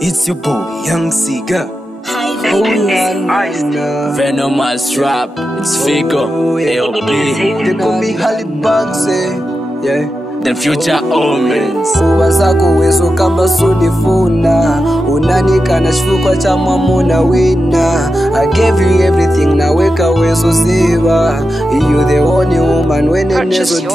It's your boy, Young Siga. Oh, yeah, Venomous rap, it's Figo, AOB, They call me Halibugs, eh? Yeah. the future omens. kuwa zako wezo kamba sunifuna. Unanikana chifuko cha mwamuna wina. I gave you everything naweka wezo ziva you the only woman when Purchase nezo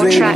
dreamer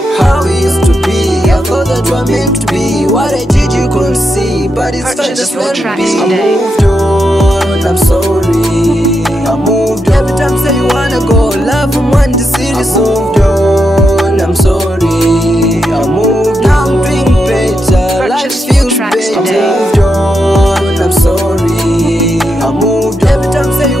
how we used to be? I thought that you were meant to be what i did you couldn't see but it's fine just let it. tracks be i moved on i'm sorry. I moved on every time say you wanna go love from one to serious moved on i'm sorry. I moved now i'm doing better life Purchase feels better. today. moved on i'm sorry. I moved on. every time say you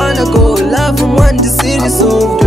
wanna go love from one to serious moved on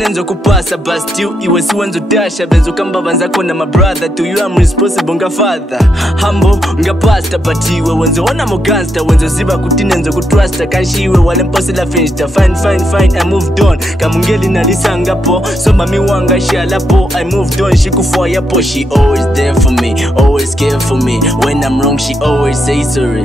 chikondi chenenzo kupasa but still iwe siwanzotasha benzo kamba vanzako na mabrother to you I'm responsible nga father. Humble nga pastor but iwe wenzoona mo gangster. Wenzoziva kuti nenzo kutrusta kanshiwe walemposela finsta fine fine fine I moved on. Kamungeli nalisangapo so mami wanga shalapo I moved on. Shikufoyapo she always there for me always care for me. When I'm wrong she always say sorry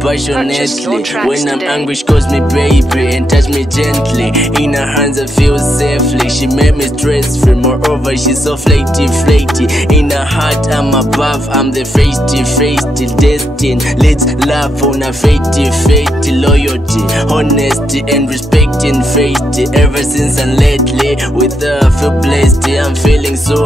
passionately. When I'm angry she calls me baby and touch me gently. In her hands I feel safely. She made me stress free moreover she's so flaky flaky in her heart I'm above I'm the feisty feisty destined let's love on a fatty fatty loyalty honesty and respecting faith ever since and lately with her I feel blessed I'm feeling so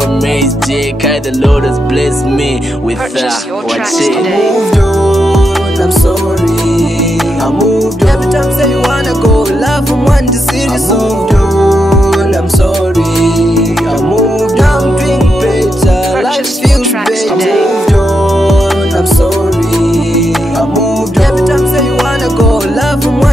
amazed yeah Kai the Lord has blessed me with Purchase her your watch it today. moved on, I'm sorry. I moved on. Every time say you wanna go, love from one to serious.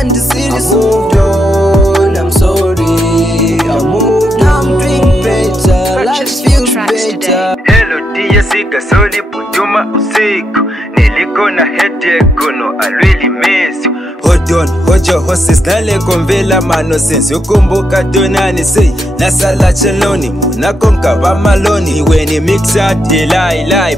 Love the to moved on, I'm sorry. I moved on, I'm doing better. Life feels better. today. Hello dear Siga, sorry putuma usiku Niliko na headache, no I really miss you Hold on, hold your horses, nale mvela mano sense Yokumbuka tonani say, nasala Muna Munako mkava maloni Iwe ni mixa delay, lie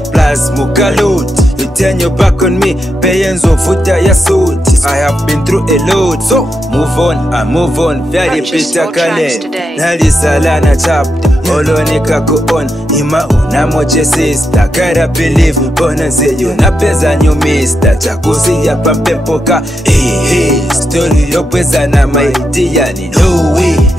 plus mukaluti You turn your back on me, payenzo futa ya suit. I have been through a lot, so move on, I move on. Vyali Purchase pita your tracks kale, today. nalisala na chapter olonika kuona ima unamoche sista kara believe? Bona na napeza nyumista mister. Chakusiya pampempoka ehe story yopweza na maidia ni no way.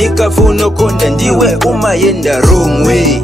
Nikafuna konda ndiwe umayenda wrong way.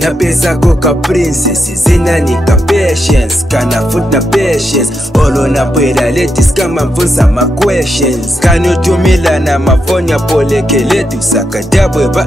Na pesa koka princess zina nika patience. Kana food na patience. Olonapwela letis kama mfunza ma questions. Kanutumila na mafonya polekeletu sakadabwe ba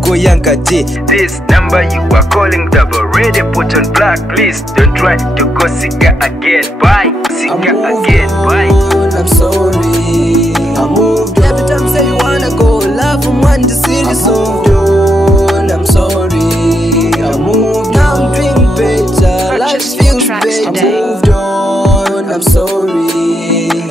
airtel bakandokuyankati this number you are calling double ready put on blacklist don't try to go siga again bye siga again bye on, I'm sorry. I moved on. Every time say you wanna go, love from one to serious. I moved on, I'm sorry. I moved Now I'm doing better. Life Purchase feels tracks better. I moved on, I'm sorry.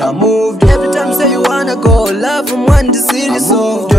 I moved on. Every time say you wanna go, love from one to serious. I moved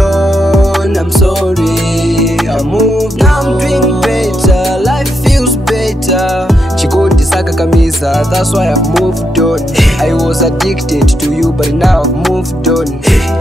that's why I've moved on. I was addicted to you, but now I've moved on.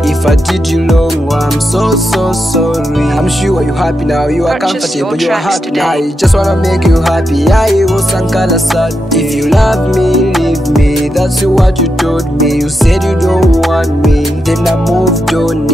If I did you wrong, oh, I'm so so sorry. I'm sure you're happy now. You are Purchase comfortable. You are happy today. now. I just wanna make you happy. I was unkala sad. If you love me, leave me. That's what you told me. You said you don't want me. Then I moved on.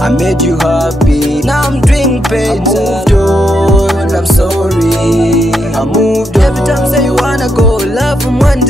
I made you happy. Now I'm doing better. I moved on. I'm sorry. I moved on. Every time say you wanna go,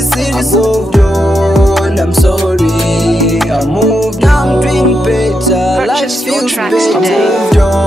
love from one to. I moved on. I'm sorry. I moved. Now I'm doing better. Life feels better. today. I moved on.